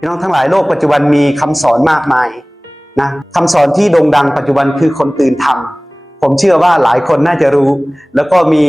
พี่น้องทั้งหลายโลกปัจจุบันมีคำสอนมากมายนะคำสอนที่โด่งดังปัจจุบันคือคนตื่นธรรม ผมเชื่อว่าหลายคนน่าจะรู้ แล้วก็มี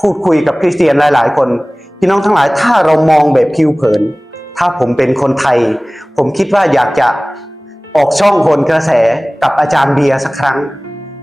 พูดคุยกับคริสเตียนหลาย ๆ คน พี่น้องทั้งหลายถ้าเรามองแบบผิวเผิน ถ้าผมเป็นคนไทย ผมคิดว่าอยากจะออกช่องโหนกระแสกับอาจารย์เบียร์สักครั้ง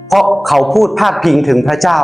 เพราะเขาพูดพาดพิงถึงพระเจ้า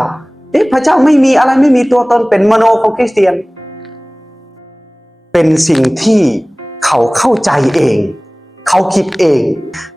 เอ๊ะพระเจ้าไม่มีอะไรไม่มีตัวตนเป็นมโนของคริสเตียน เป็นสิ่งที่เขาเข้าใจเอง เขาคิดเอง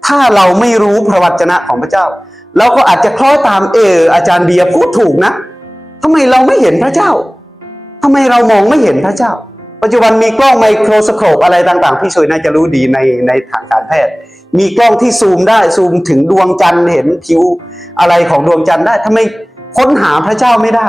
ถ้าเราไม่รู้พระวจนะของพระเจ้า เราก็อาจจะคล้อยตามเอออาจารย์เบียร์พูดถูกนะทำไมเราไม่เห็นพระเจ้าทำไมเรามองไม่เห็นพระเจ้า ปัจจุบันมีกล้องไมโครสโคปอะไรต่างๆ พี่ช่วยน่าจะรู้ดีในในทางการแพทย์ มีกล้องที่ซูมได้ซูมถึงดวงจันทร์เห็นผิวอะไรของดวงจันทร์ได้ทำไมค้นหาพระเจ้าไม่ได้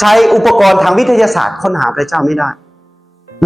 ใช้อุปกรณ์ทางวิทยาศาสตร์ค้นหาพระเจ้าไม่ได้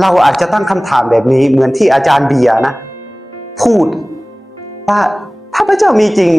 เราอาจจะตั้งคำถามแบบนี้เหมือนที่อาจารย์เบียนะ พูดว่าถ้าพระเจ้ามีจริง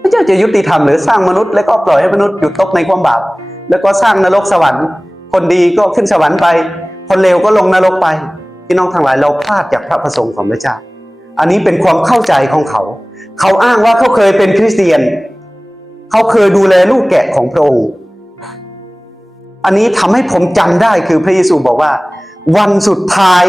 พระเจ้าจะยุติธรรมหรือสร้างมนุษย์ แล้วก็ปล่อยให้มนุษย์หยุดตกในความบาปแล้วก็สร้างนรกสวรรค์ คนดีก็ขึ้นสวรรค์ไป คนเลวก็ลงนรกไปพี่น้องทั้งหลายเราพลาดจากพระประสงค์ของพระเจ้า อันนี้เป็นความเข้าใจของเขา เขาอ้างว่าเขาเคยเป็นคริสเตียน เขาเคยดูแลลูกแกะของพระองค์ อันนี้ทำให้ผมจำได้คือพระเยซูบอกว่า วันสุดท้าย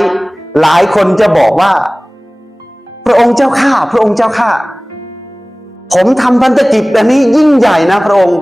หลายคนจะบอกว่า พระองค์เจ้าข้าพระองค์เจ้าข้าผมทำพันธกิจอันนี้ยิ่งใหญ่นะพระองค์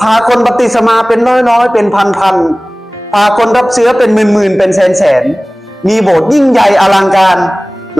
พาคนปฏิสมาเป็นร้อยๆ เป็นพันๆพาคนรับเชื้อเป็นหมื่นๆเป็นแสนๆมีโบสถ์ยิ่งใหญ่อลังการ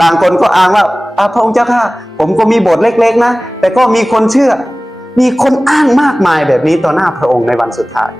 บางคนก็อ้างว่าอะพระองค์เจ้าข้าผมก็มีโบสถ์เล็ก ๆ นะ แต่ก็มีคนเชื่อ มีคนอ้างมากมายแบบนี้ต่อหน้าพระองค์ในวันสุดท้าย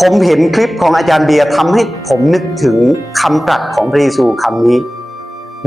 ผมเห็นคลิปของอาจารย์เบียร์ทำให้ผมนึกถึงคำตรัสของพระเยซูคำนี้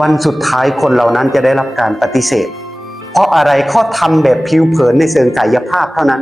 วันสุดท้ายคนเหล่านั้นจะได้รับการปฏิเสธ เพราะอะไรเขาทำแบบผิวเผินในเชิงกายภาพเท่านั้น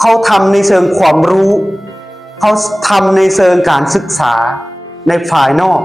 เขาทำในเชิงความรู้ เขาทำในเชิงการศึกษาในฝ่ายนอก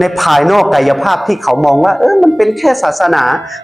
ในภายนอกกายภาพที่เขามองว่า เออมันเป็นแค่ศาสนา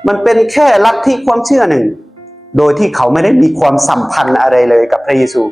มันเป็นแค่ลัทธิความเชื่อหนึ่ง โดยที่เขาไม่ได้มีความสัมพันธ์อะไรเลยกับพระเยซู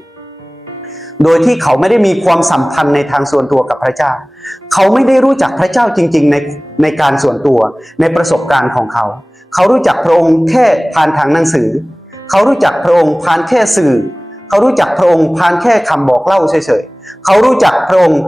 โดยที่เขาไม่ได้มีความสัมพันธ์ในทางส่วนตัวกับพระเจ้า เขาไม่ได้รู้จักพระเจ้าจริง ๆ ในในการส่วนตัวในประสบการณ์ของเขา เขารู้จักพระองค์แค่ผ่านทางหนังสือ เขารู้จักพระองค์ผ่านแค่สื่อ เขารู้จักพระองค์ผ่านแค่คำบอกเล่าเฉยๆ เขารู้จักพระองค์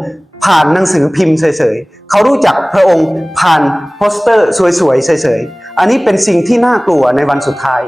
ผ่านหนังสือพิมพ์เฉยๆ เขารู้จักพระองค์ผ่านโปสเตอร์สวยๆเฉยๆ อันนี้เป็นสิ่งที่น่ากลัวในวันสุดท้าย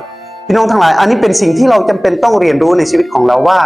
พี่น้องทั้งหลาย อันนี้เป็นสิ่งที่เราจำเป็นต้องเรียนรู้ในชีวิตของเราว่า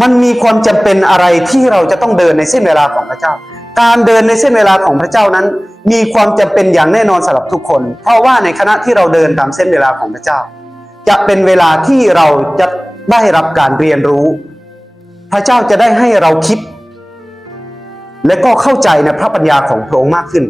มันมีความจำเป็นอะไรที่เราจะต้องเดินในเส้นเวลาของพระเจ้า การเดินในเส้นเวลาของพระเจ้านั้น มีความจำเป็นอย่างแน่นอนสำหรับทุกคน เพราะว่าในขณะที่เราเดินตามเส้นเวลาของพระเจ้า จะเป็นเวลาที่เราจะได้รับการเรียนรู้ พระเจ้าจะได้ให้เราคิด และก็เข้าใจในพระปัญญาของพระองค์มากขึ้น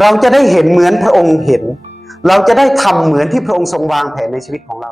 เราจะได้เห็นเหมือนพระองค์เห็น เราจะได้ทำเหมือนที่พระองค์ทรงวางแผนในชีวิตของเรา